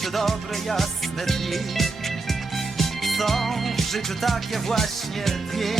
życiu dobre, jasne dni. Są w życiu takie właśnie dni,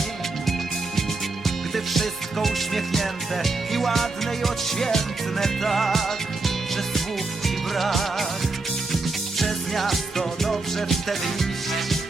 gdy wszystko uśmiechnięte i ładne i odświętne tak, że słów ci brak. Przez miasto dobrze wtedy iść,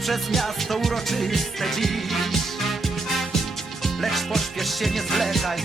przez miasto uroczyste dziś. Lecz pośpiesz się, nie zwlekaj,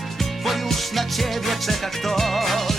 bo już na ciebie czeka ktoś,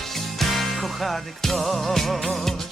kochany ktoś.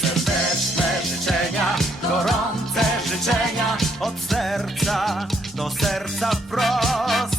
Serdeczne życzenia, gorące życzenia od serca do serca wprost.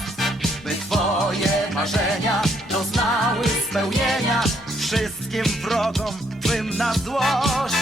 By twoje marzenia doznały spełnienia wszystkim wrogom twym na złość.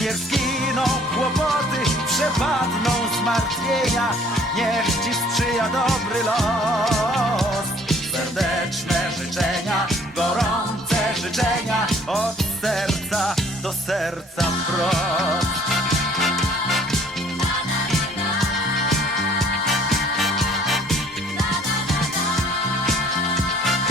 Niech zginą kłopoty, przepadną zmartwienia, niech ci sprzyja dobry los.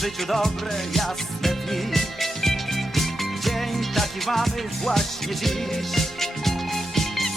Życiu dobre, jasne dni. Dzień taki mamy właśnie dziś.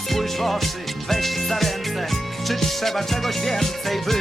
Spójrz w oczy, weź za ręce, czy trzeba czegoś więcej, by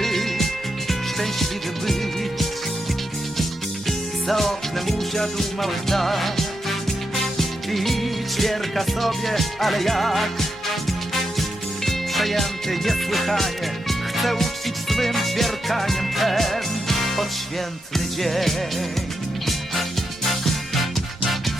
szczęśliwy być. Za oknem usiadł mały ptak i ćwierka sobie, ale jak przejęty niesłychanie Chcę uczcić swym ćwierkaniem odświętny dzień.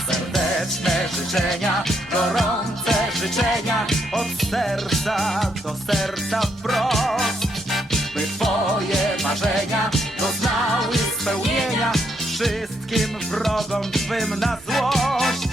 Serdeczne życzenia, gorące życzenia Od serca do serca wprost. By twoje marzenia doznały spełnienia Wszystkim wrogom twym na złość.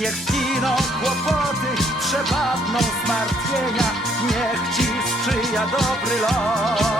Niech zginą kłopoty, przepadną zmartwienia Niech ci sprzyja dobry los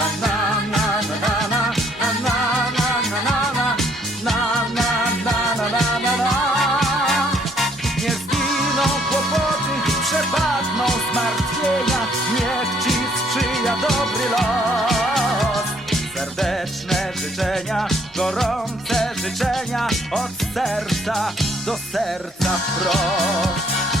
życzenia Od serca do serca wprost